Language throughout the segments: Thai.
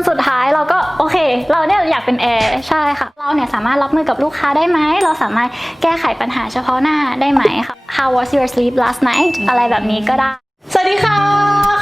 นสุดท้ายเราก็โอเค เราเนี่ยอยากเป็นแอร์ใช่ค่ะ เราเนี่ยสามารถรับมือกับลูกค้าได้ไหม เราสามารถแก้ไขปัญหาเฉพาะหน้าได้ไหมค่ะ How was your sleep last night อะไรแบบนี้ก็ได้ สวัสดีค่ะ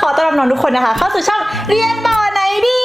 ขอต้อนรับน้องทุกคนนะคะ เข้าสู่ช่องเรียนต่อไหนดี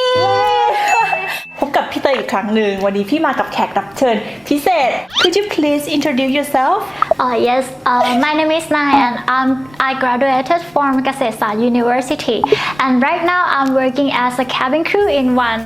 พบกับพี่เตยอีกครั้งหนึ่ง วันนี้พี่มากับแขกรับเชิญพิเศษ Could you please introduce yourself Uh, yes, uh, my name is Nai and um, I graduated from Kasesa University and right now I'm working as a cabin crew in one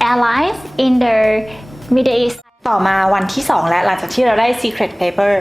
airlines in the Middle East. ต่อมาวันที่ 2 แล้วหลังจากที่เราได้ Secret Paper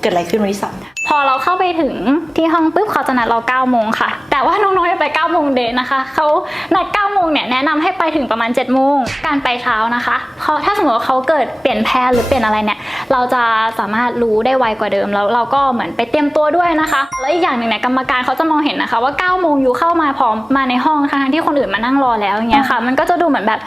เกิดอะไรขึ้นวันที่สอง พอเราเข้าไปถึงที่ห้องปุ๊บเขาจะนัดเรา9โมงค่ะ แต่ว่าน้องๆจะไป9โมงเดทนะคะเขานัด9โมงเนี่ยแนะนำให้ไปถึงประมาณ7โมงการไปเช้านะคะเพราะถ้าสมมติว่าเขาเกิดเปลี่ยนแพลนหรือเปลี่ยนอะไรเนี่ยเราจะสามารถรู้ได้ไวกว่าเดิมแล้วเราก็เหมือนไปเตรียมตัวด้วยนะคะ แล้วอีกอย่างหนึ่งเนี่ยกรรมการเขาจะมองเห็นนะคะ ว่า9โมงอยู่เข้ามาพร้อมมาในห้องทั้งๆที่คนอื่นมานั่งรอแล้วอย่างเงี้ยค่ะ มันก็จะดูเหมือนแบบ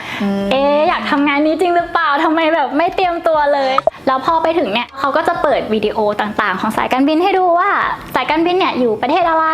เอ๊ะอยากทำงานนี้จริงหรือเปล่าทำไมแบบไม่เตรียมตัวเลย แล้วพอไปถึงเนี่ยเขาก็จะเปิดวิดีโอต่างๆ ของสายการบินให้ดูว่าสายการบินเนี่ยอยู่ประเทศอะไร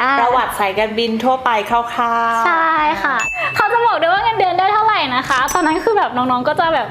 อ่าประวัติสายการบินทั่วไปคร่าวๆใช่ค่ะ เขาจะบอกด้วยว่าเงินเดือนได้เท่าไหร่นะคะ ตอนนั้นคือแบบน้องๆก็จะแบบ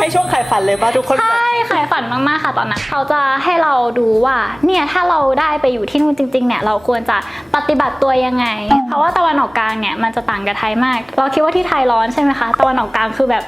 ให้ช่วงขายฝันเลยป่ะทุกคนแบบใช่ขายฝันมากๆค่ะตอนนั้นเขาจะให้เราดูว่าเนี่ยถ้าเราได้ไปอยู่ที่นู่นจริงๆเนี่ยเราควรจะปฏิบัติตัวยังไง เพราะว่าตะวันออกกลางเนี่ยมันจะต่างกับไทยมาก เราคิดว่าที่ไทยร้อนใช่ไหมคะตะวันออกกลางคือแบบ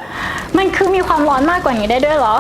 มันคือมีความร้อนมากกว่านี้ได้ด้วยเหรอ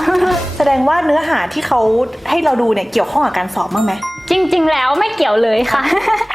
แสดงว่าเนื้อหาที่เขาให้เราดูเนี่ยเกี่ยวข้องกับการสอบบ้างไหม จริง ๆ แล้วไม่เกี่ยวเลยค่ะ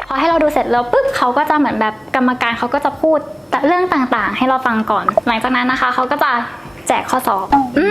พอให้เราดูเสร็จแล้วปุ๊บเขาก็จะเหมือนแบบกรรมการเขาก็จะพูดแต่เรื่องต่างๆ ให้เราฟังก่อน หลังจากนั้นนะคะเขาก็จะ แจกข้อสอบอื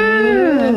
ม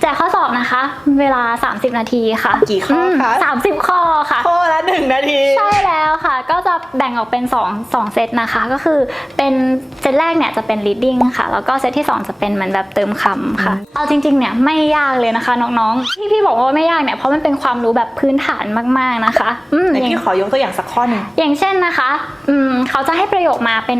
แจกข้อสอบนะคะ เวลา 30 นาทีค่ะกี่ข้อคะสามสิบข้อค่ะ ข้อละหนึ่งนาที ใช่แล้วค่ะ ก็จะแบ่งออกเป็น2 2เซตนะคะ ก็คือเป็นเซตแรกเนี่ยจะเป็น reading ค่ะ แล้วก็เซตที่ 2 จะเป็นเหมือนแบบเติมคำค่ะ เอาจริงๆเนี่ยไม่ยากเลยนะคะน้องๆที่พี่บอกว่าไม่ยากเนี่ยเพราะมันเป็นความรู้แบบพื้นฐานมากๆนะคะอืมไหนอย่างพี่ขอยกตัวอย่างสักข้อหนึ่งอย่างเช่นนะคะอืมเขาจะให้ประโยคมาเป็น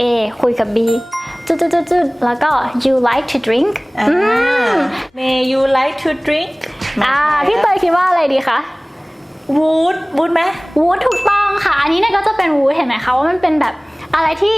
A คุยกับ B จุดจุดจุดจุดแล้วก็ you like to drink อ่า อืม May you like to drink อ่าพี่เตยคิดว่าอะไรดีคะวูดวูดไหม วูดถูกต้องค่ะ อันนี้เนี่ยก็จะเป็นวูดเห็นไหมคะว่ามันเป็นแบบ อะไรที่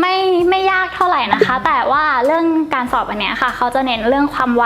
ไม่ไม่ยากเท่าไหร่นะคะ แต่ว่าเรื่องการสอบอันเนี้ยค่ะ เขาจะเน้นเรื่องความไว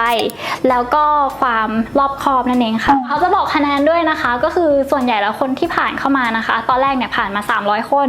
แล้วก็ความรอบคอบนั่นเองค่ะ เขาจะบอกคะแนนด้วยนะคะ ก็คือส่วนใหญ่แล้วคนที่ผ่านเข้ามานะคะ ตอนแรกเนี่ยผ่านมา 300 คน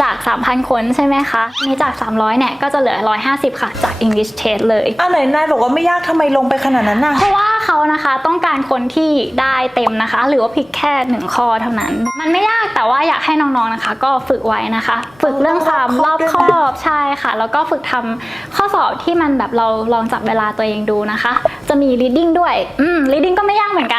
จาก 3,000 คนใช่ไหมคะนี่จาก 300เนี่ยก็จะเหลือ 150 ค่ะ จาก English Test เลยอ่าไหนนายบอกว่าไม่ยากทำไมลงไปขนาดนั้นน่ะเพราะว่าเขานะคะต้องการคนที่ได้เต็มนะคะ หรือว่าผิดแค่หนึ่งข้อเท่านั้น มันไม่ยากแต่ว่าอยากให้น้องๆนะคะ ก็ฝึกไว้นะคะ ฝึกเรื่องความรอบคอบใช่ค่ะ แล้วก็ฝึกทำข้อสอบที่มันแบบเราลองจับเวลาตัวเองดูนะคะ จะมี reading ด้วยอืม reading ก็ไม่ยากเหมือนกั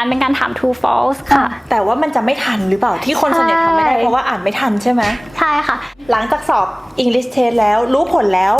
นเป็นการถาม true false ค่ะ แต่ว่ามันจะไม่ทันหรือเปล่าที่คนส่วนใหญ่ทำไม่ได้ใช่เพราะว่าอ่านไม่ทันใช่ไหมใช่ค่ะ หลังจากสอบ English Test แล้วรู้ผลแล้ว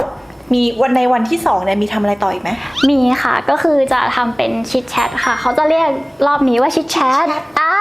มีวันในวันที่สองเนี่ยมีทำอะไรต่ออีกไหมมีค่ะก็คือจะทำเป็นชิดแชทค่ะ เขาจะเรียกรอบนี้ว่าชิดแชทอ่า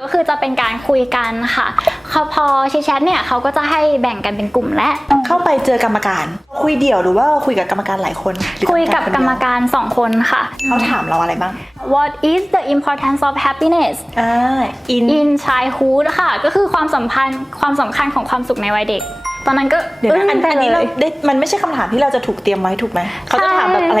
ก็คือจะเป็นการคุยกันค่ะเขาพอชิดแชทเนี่ยเขาก็จะให้แบ่งกันเป็นกลุ่มและ เข้าไปเจอกรรมการ คุยเดี่ยวหรือว่าคุยกับกรรมการหลายคนหรือคุยกับกรรมคนเดีการสองคนค่ะยวเขาถามเราอะไรบ้าง What is the importance of happiness อ่า in in childhood ค่ะ ก็คือความสัมพันธ์ความสำคัญของความสุขในวัยเด็ก ตอนนั้นก็เดี๋ยวนะอันไปอันเลนี้เรายได้มันไม่ใช่คำถามที่เราจะถูกเตรียมไว้ถูกไหมเขาจะใช่ถามแบบอะไร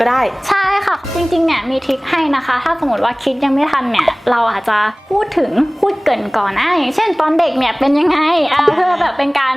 ก็ได้ ใช่ ค่ะ จริงๆเนี่ยมีทริคให้นะคะ ถ้าสมมติว่าคิดยังไม่ทันเนี่ย เราอาจจะพูดถึงพูดเกินก่อนนะอย่างเช่นตอนเด็กเนี่ยเป็นยังไงอ่าเพื่อแบบเป็นการ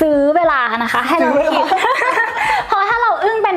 ซื้อเวลานะคะ ให้เราคิด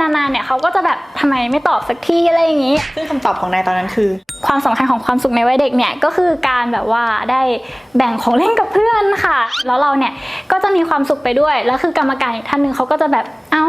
นานๆเนี่ยเขาก็จะแบบทำไมไม่ตอบสักทีอะไรอย่างนี้ ซึ่งคำตอบของนายตอนนั้นคือ ความสำคัญของความสุขในวัยเด็กเนี่ยก็คือการแบบว่าได้แบ่งของเล่นกับเพื่อนค่ะ แล้วเราเนี่ยก็จะมีความสุขไปด้วย แล้วคือกรรมการอีกท่านหนึ่งเขาก็จะแบบเอ้า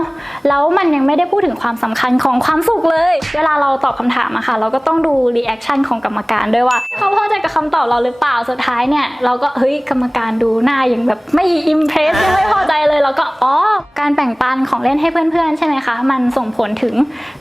แล้วมันยังไม่ได้พูดถึงความสำคัญของความสุขเลย เวลาเราตอบคำถามอะค่ะ เราก็ต้องดูรีแอคชั่นของกรรมการด้วยว่าเขาพอใจกับคำตอบเราหรือเปล่าสุดท้ายเนี่ยเราก็เฮ้ยกรรมการดูหน้ายังแบบไม่อิมเพรสยังไม่พอใจเลยเราก็อ๋อการแบ่งปันของเล่นให้เพื่อนๆใช่ไหมคะมันส่งผลถึง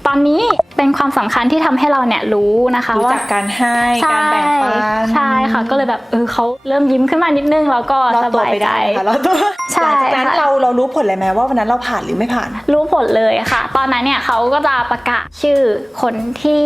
ตอนนี้เป็นความสำคัญที่ทำให้เราเนี่ยรู้นะคะรู้ว่าจักการให้การแบ่งปันใช่ค่ะ ก็เลยแบบเออเขาเริ่มยิ้มขึ้นมานิดนึงแล้วก็รอดสตัวบายไปใจได้ค่ะรอดตัวใช่หลังจากนั้นค่ะเราเรารู้ผลเลยไหมว่าวันนั้นเราผ่านหรือไม่ผ่าน รู้ผลเลยค่ะ ตอนนั้นเนี่ยเขาก็จะประกาศชื่อคนที่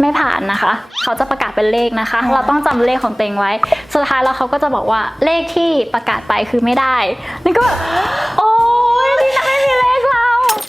ไม่ผ่านนะคะ เขาจะประกาศเป็นเลขนะคะอ๋อเราต้องจำเลขของตัวเองไว้ สุดท้ายแล้วเขาก็จะบอกว่าเลขที่ประกาศไปคือไม่ได้นี่ก็แบบโอ๊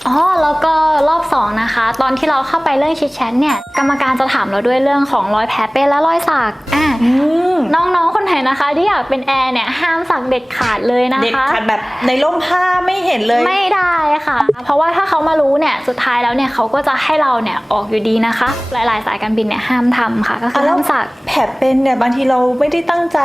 อ๋อแล้วก็รอบสองนะคะ ตอนที่เราเข้าไปเรื่องชิดแชทเนี่ยกรรมการจะถามเราด้วยเรื่องของรอยแผลเป็นและรอยสักอะอืมน้องๆคนไหนนะคะ ที่อยากเป็นแอร์เนี่ยห้ามสักเด็ดขาดเลยนะคะ เด็ดขาดแบบในร่มผ้าไม่เห็นเลยไม่ได้ค่ะ เพราะว่าถ้าเขามารู้เนี่ยสุดท้ายแล้วเนี่ยเขาก็จะให้เราเนี่ยออกอยู่ดีนะคะ หลายๆ สายการบินเนี่ยห้ามทำค่ะ ก็คืออะแล้วห้ามสักแผลเป็นเนี่ยบางทีเราไม่ได้ตั้งใจ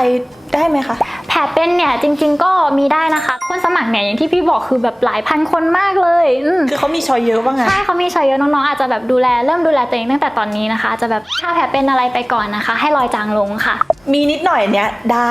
ได้ไหมคะ แผลเป็นเนี่ยจริง ๆ ก็มีได้นะคะ คนสมัครเนี่ยอย่างที่พี่บอกคือแบบหลายพันคนมากเลยอืมคือเขามีชอยเยอะว่าไงใช่เขามีชอยเยอะน้องๆอาจจะแบบดูแลเริ่มดูแลตัวเองตั้งแต่ตอนนี้นะคะอาจจะแบบถ้าแผลเป็นอะไรไปก่อนนะคะ ให้รอยจางลงค่ะ มีนิดหน่อยเนี้ยได้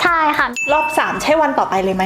ใช่ค่ะ รอบสามใช่วันต่อไปเลยไหม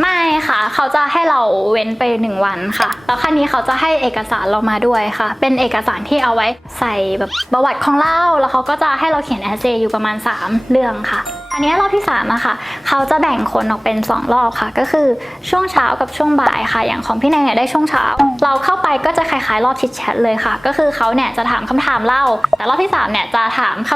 ไม่ค่ะ เขาจะให้เราเว้นไปหนึ่งวันค่ะ แล้วครั้นี้เขาจะให้เอกสารเรามาด้วยค่ะ เป็นเอกสารที่เอาไว้ใส่แบบประวัติของเรา แล้วเขาก็จะให้เราเขียนแอเซอยู่ประมาณ 3 เรื่องค่ะ อันนี้รอบที่3อะค่ะ เขาจะแบ่งคนออกเป็น 2 รอบค่ะ ก็คือช่วงเช้ากับช่วงบ่ายค่ะ อย่างของพี่แนนเนี่ยได้ช่วงเช้า เราเข้าไปก็จะคล้ายๆ รอบชิดแชทเลยค่ะ ก็คือเขาเนี่ยจะถามคำถามเล่า แต่รอบที่3เนี่ยจะถามค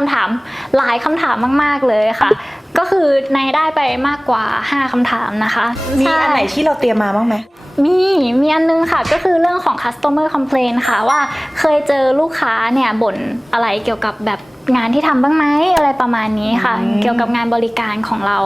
ำถามหลายคำถามมาก ๆเลยค่ะ ก็คือในได้ไปมากกว่า 5คำถามนะคะ มีใช่อันไหนที่เราเตรียมมาบ้างไหมมีมีอันนึงค่ะก็คือเรื่องของ customer complaint ค่ะว่าเคยเจอลูกค้าเนี่ยบ่นอะไรเกี่ยวกับแบบ งานที่ทำบ้างไหมอะไรประมาณนี้ค่ะอืมเกี่ยวกับงานบริการของเรา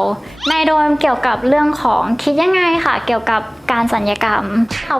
ในโดนเกี่ยวกับเรื่องของคิดยังไงค่ะ เกี่ยวกับการสัญญกรรม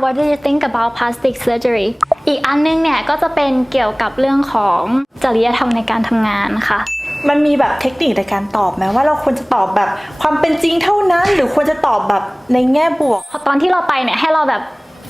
What do you think about plastic surgery อีกอันนึงเนี่ยก็จะเป็นเกี่ยวกับเรื่องของจริยธรรมในการทำงานค่ะ มันมีแบบเทคนิคในการตอบไหมว่าเราควรจะตอบแบบความเป็นจริงเท่านั้น หรือควรจะตอบแบบในแง่บวกพอตอนที่เราไปเนี่ยให้เราแบบ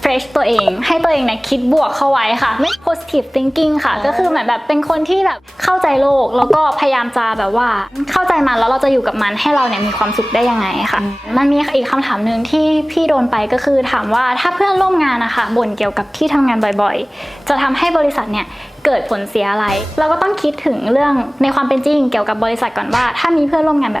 fresh ตัวเอง ให้ตัวเองเนี่ยคิดบวกเข้าไว้ค่ะ ไม่ positive thinking ค่ะอ๋อก็คือเหมือนแบบเป็นคนที่แบบเข้าใจโลก แล้วก็พยายามจะแบบว่าเข้าใจมันแล้วเราจะอยู่กับมันให้เราเนี่ยมีความสุขได้ยังไงค่ะ มันมีอีกคำถามหนึ่งที่พี่โดนไปก็คือถามว่าถ้าเพื่อนร่วมงานนะคะบ่นเกี่ยวกับที่ทำงานบ่อยๆ จะทำให้บริษัทเนี่ย เกิดผลเสียอะไร เราก็ต้องคิดถึงเรื่องในความเป็นจริงเกี่ยวกับบริษัทก่อนว่า ถ้ามีเพื่อนร่วมงานแบ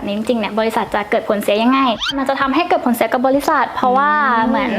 บนี้จริงเนี่ยบริษัทจะเกิดผลเสียยังไง มันจะทำให้เกิดผลเสียกับบริษัท เพราะว่าเหมือน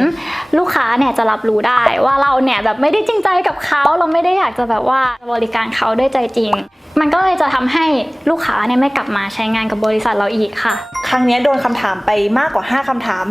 ลูกค้าเนี่ยจะรับรู้ได้ว่าเราเนี่ยแบบไม่ได้จริงใจกับเขาเราไม่ได้อยากจะแบบว่าบริการเขาด้วยใจจริง มันก็เลยจะทำให้ลูกค้าเนี่ยไม่กลับมาใช้งานกับบริษัทเราอีกค่ะ ครั้งนี้โดนคำถามไปมากกว่า 5คำถาม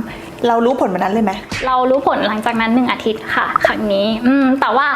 เรารู้ผลวันนั้นเลยไหม เรารู้ผลหลังจากนั้นหนึ่งอาทิตย์ค่ะ ครั้งนี้อืมแต่ว่า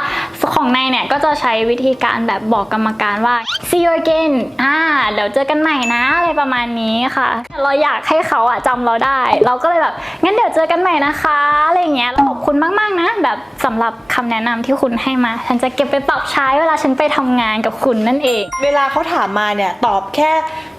ของในเนี่ยก็จะใช้วิธีการแบบบอกกรรมการว่า see you again อ่าเดี๋ยวเจอกันใหม่นะอะไรประมาณนี้ค่ะ เราอยากให้เขาอะจำเราได้ เราก็เลยแบบงั้นเดี๋ยวเจอกันใหม่นะคะอะไรอย่างเงี้ยขอบคุณมากๆนะ แบบสำหรับคำแนะนำที่คุณให้มา ฉันจะเก็บไปปรับใช้เวลาฉันไปทำงานกับคุณนั่นเอง เวลาเขาถามมาเนี่ยตอบแค่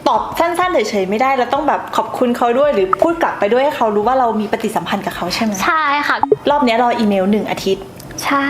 ตอบสั้นๆเฉยๆไม่ได้เราต้องแบบขอบคุณเขาด้วยหรือพูดกลับไปด้วยให้เขารู้ว่าเรามีปฏิสัมพันธ์กับเขาใช่ไหมใช่ค่ะ รอบเนี้ยรออีเมลหนึ่งอาทิตย์ ใช่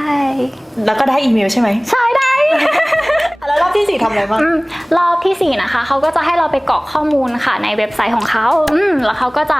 แล้วก็ได้อีเมลใช่ไหม ใช่ได้ แล้วรอบที่สี่ทำอะไรบ้าง อืมรอบที่4นะคะเขาก็จะให้เราไปกรอกข้อมูลค่ะ ในเว็บไซต์ของเขาอืมแล้วเขาก็จะ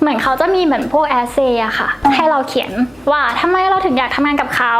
เหมือนเขาจะมีเหมือนพวกแอเซอะค่ะ ให้เราเขียนว่าทำไมเราถึงอยากทำงานกับเขา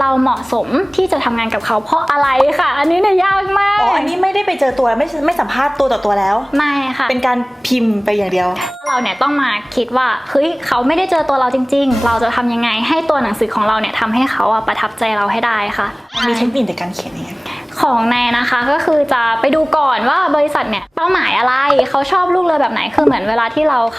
เราเหมาะสมที่จะทำงานกับเขาเพราะอะไรค่ะ อันนี้เนี่ยยากมากอ๋อ อันนี้ไม่ได้ไปเจอตัวไม่ไม่สัมภาษณ์ตัวต่อตัวแล้ว ไม่ค่ะ เป็นการพิมพ์ไปอย่างเดียว เราเนี่ยต้องมาคิดว่าเฮ้ยเขาไม่ได้เจอตัวเราจริง ๆ เราจะทำยังไงให้ตัวหนังสือของเราเนี่ยทำให้เขาอะประทับใจเราให้ได้ค่ะ มีเทคนิคในการเขียนยังไง ของแนนนะคะก็คือจะไปดูก่อนว่าบริษัทเนี่ยเป้าหมายอะไรเขาชอบลูกเรือแบบไหนคือเหมือนเวลาที่เราเ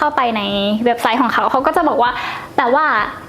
ข้าไปในเว็บไซต์ของเขาเขาก็จะบอกว่าแต่ว่า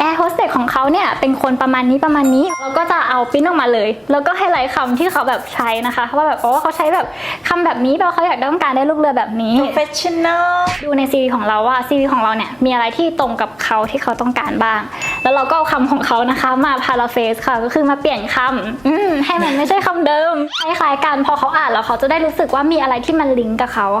แอร์โฮสเตสของเขาเนี่ยเป็นคนประมาณนี้ประมาณนี้เราก็จะเอาปริ้นออกมาเลย แล้วก็ให้ไลค์คำที่เขาแบบใช้นะคะว่าแบบอ๋อเขาใช้แบบคำแบบนี้แปลว่าเขาอยากต้องการได้ลูกเรือแบบนี้ professional ดูในซีวีของเราว่าซีวีของเราเนี่ยมีอะไรที่ตรงกับเขาที่เขาต้องการบ้าง แล้วเราก็เอาคำของเขานะคะมาพาราเฟสค่ะก็คือมาเปลี่ยนคำอืมให้มันไม่ใช่คำเดิมคล้ายๆกันพอเขาอ่านแล้วเขาจะได้รู้สึกว่ามีอะไรที่มันลิงก์กับเขาอ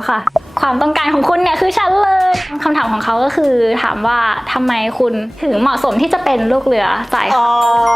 ะค่ะ ความต้องการของคุณเนี่ยคือฉันเลยคำถามของเขาก็คือถามว่าทำไมคุณถึงเหมาะสมที่จะเป็นลูกเรือสายอ๋อ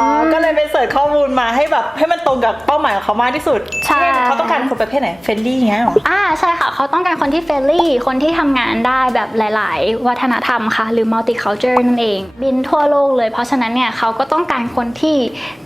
อมก็เลยไปเสิร์ชข้อมูลมาให้แบบให้มันตรงกับเป้าหมายของเขามากที่สุดใช่เนเขาต้องการคนประเภทไหนเฟรนลี่เงี้ยเหรออ่าใช่ค่ะเขาต้องการคนที่เฟรนลี่คนที่ทำงานได้แบบหลาย ๆ วัฒนธรรมค่ะ หรือ multicultural นั่นเอง บินทั่วโลกเลย เพราะฉะนั้นเนี่ยเขาก็ต้องการคนที่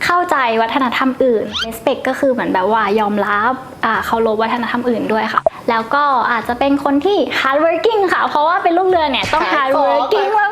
เข้าใจวัฒนธรรมอื่น respect ก็คือเหมือนแบบว่ายอมรับอ่าเคารพวัฒนธรรมอื่นด้วยค่ะ แล้วก็อาจจะเป็นคนที่ hard working ค่ะ เพราะว่าเป็นลูกเรือเนี่ยต้องขาย hard ของ working มาก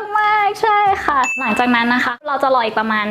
าก ใช่ค่ะ หลังจากนั้นนะคะ เราจะรออีกประมาณ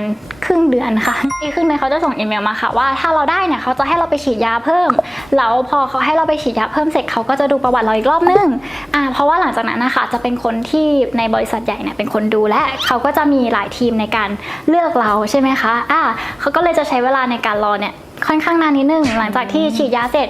ครึ่งเดือนค่ะ อีกครึ่งเดือนเขาจะส่งอีเมลมาค่ะว่าถ้าเราได้เนี่ยเขาจะให้เราไปฉีดยาเพิ่ม แล้วพอเขาให้เราไปฉีดยาเพิ่มเสร็จเขาก็จะดูประวัติเราอีกรอบนึง อ่า เพราะว่าหลังจากนั้นนะคะจะเป็นคนที่ในบริษัทใหญ่เนี่ยเป็นคนดูและเขาก็จะมีหลายทีมในการเลือกเราใช่ไหมคะ อ่าเขาก็เลยจะใช้เวลาในการรอเนี่ยค่อนข้างนานนิดนึง หลังจากที่ฉีดยาเสร็จ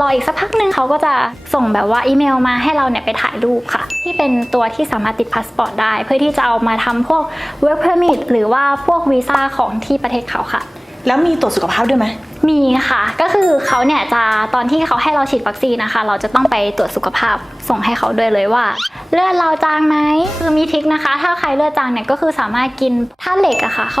รออีกสักพักหนึ่งเขาก็จะส่งแบบว่าอีเมลมาให้เราเนี่ยไปถ่ายรูปค่ะ ที่เป็นตัวที่สามารถติดพาสปอร์ตได้ เพื่อที่จะเอามาทำพวก work permit หรือว่าพวกวีซ่าของที่ประเทศเขาค่ะ แล้วมีตรวจสุขภาพด้วยไหม มีค่ะ ก็คือเขาเนี่ยจะตอนที่เขาให้เราฉีดวัคซีนนะคะ เราจะต้องไปตรวจสุขภาพส่งให้เขาด้วยเลยว่า เลือดเราจางไหมคือมีทริกนะคะ ถ้าใครเลือดจางเนี่ยก็คือสามารถกินท่าตุเหล็กอะค่ะ เข้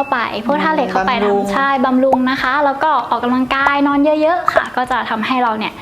าไปพวกท่าตุเหล็กเข้าไปบำรุง ทำใช่บำรุงนะคะ แล้วก็ออกกำลังกายนอนเยอะๆค่ะ ก็จะทำให้เราเนี่ย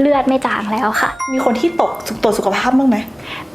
เลือดไม่จางแล้วค่ะ มีคนที่ตกตรวจสุขภาพบ้างไหม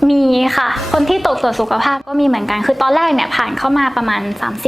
มีค่ะ คนที่ตกตรวจสุขภาพก็มีเหมือนกัน คือตอนแรกเนี่ยผ่านเข้ามาประมาณ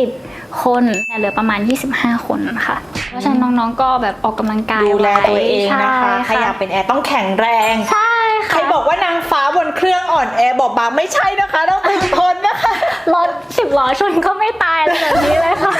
30 คนเนี่ยเหลือประมาณ 25 คนค่ะเพ ราะฉะนั้นน้องๆก็แบบออกกำลังกายดูแลตัวเองนะคะใช่ใครอยากเป็นแอร์ต้องแข็งแรง ใช่ใครค่ะบอกว่านางฟ้าบนเครื่องอ่อนแอบอบบางไม่ใช่นะคะต้องเป็นคนนะคะ รถสิบล้อชนก็ไม่ตายอะไรแบบนี้เลยค่ะ